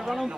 You're going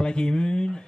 Blakey Moon,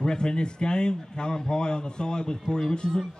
refereeing this game. Callum Pye on the side with Corey Richardson.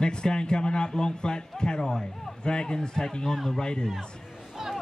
Next game coming up, Long Flat Cat Eye. Dragons taking on the Raiders.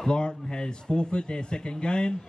Laurieton has forfeit their second game,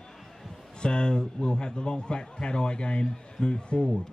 so we'll have the Long Flat Cat Eye game move forward.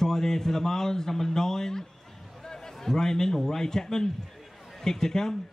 Try there for the Marlins, number nine, Raymond or Ray Chapman. Kick to come.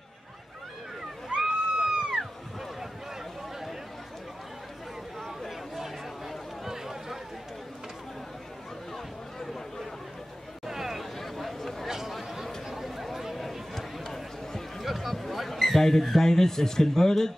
David Davis is converted.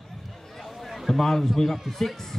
The Marlins move up to six.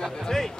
どういう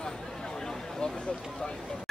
ことですか?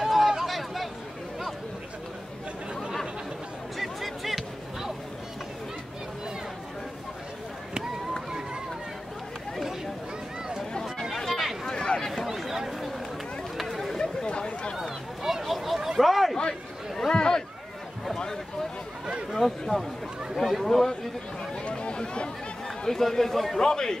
Robbie!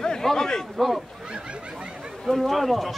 Robbie! Your eye off.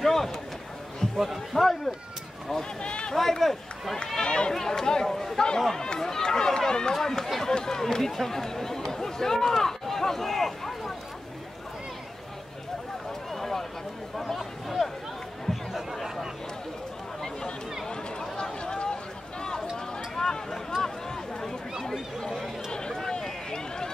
Josh! David! David!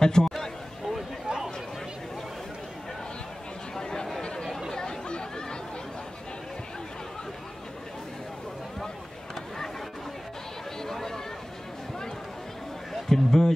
That's right.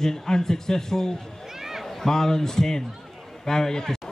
Conversion unsuccessful. Marlins 10. Bowra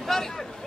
Andare!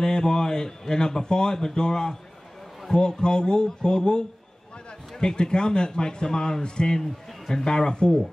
There by the number five, Medora Cord- Caldwell. Caldwell. Kick to come, that makes the Marlins 10 and Bowra 4.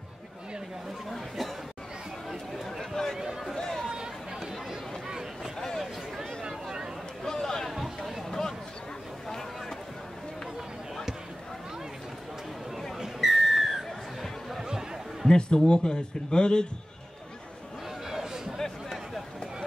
Nesta Walker has converted.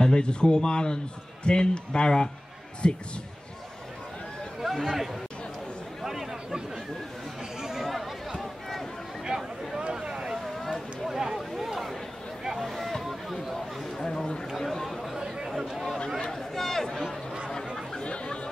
and leads the score Marlins 10, Bowra 6.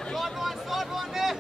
Sideline, sideline there.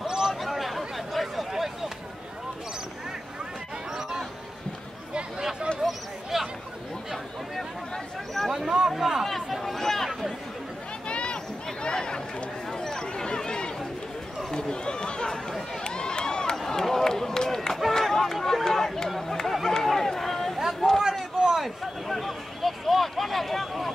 Oh, get back. Face off, face off.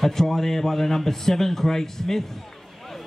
A try there by the number seven, Craig Smith.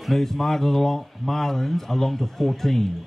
Moves Marlins along, to 14.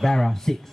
Bowra, six.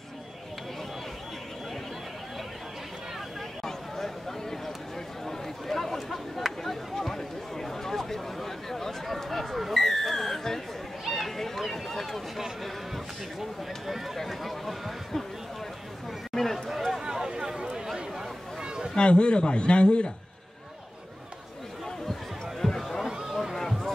No hooter, mate. No hooter.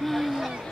嗯。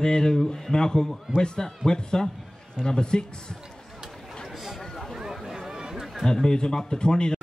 there to Malcolm Webster, Webster at number six. That moves him up to 20.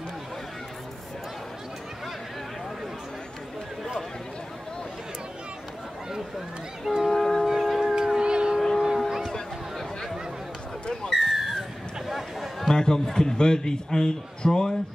Malcolm converted his own try.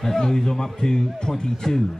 That moves him up to 22.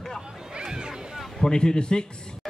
22 to 6.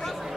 Boys.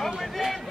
A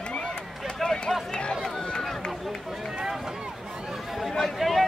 try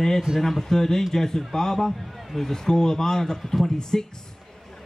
there to the number 13, Joseph Barber. Move the score of Marlins up to 26.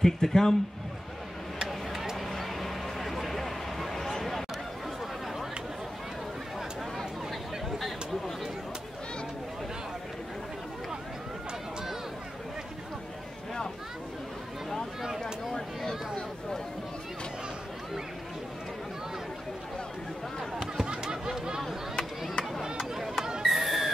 Kick to come.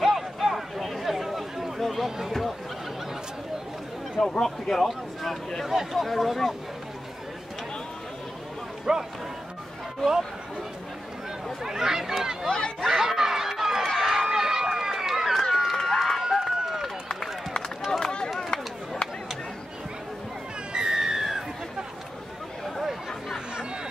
Go! Tell Rock to get off. Hey, Robbie. Rock. Go up.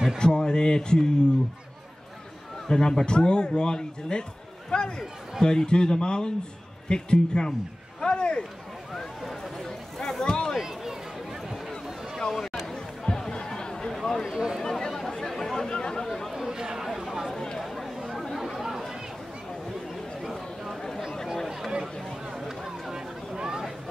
A try there to the number 12, Riley Gillette. 32, the Marlins. Kick to come. Paddy!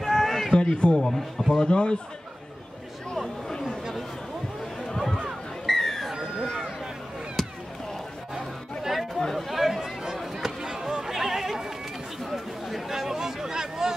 Grab! Thirty-four. I apologise.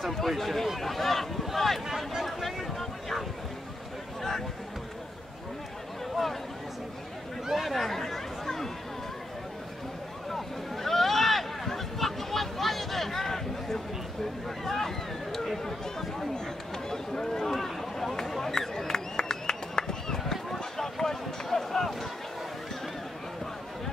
some please. Shane.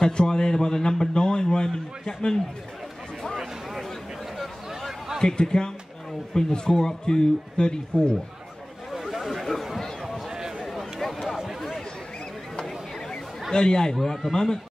That try there by the number nine, Raymond Chapman. Kick to come, that'll bring the score up to 34. Thirty-eight, we're at the moment.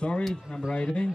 Sorry, number 18.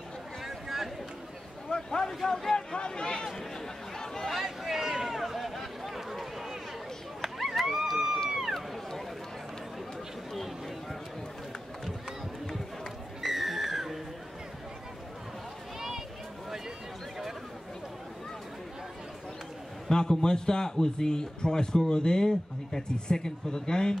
Malcolm Webster was the try scorer there. I think that's his second for the game.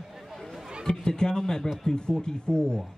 Kick to come, we're up to 44.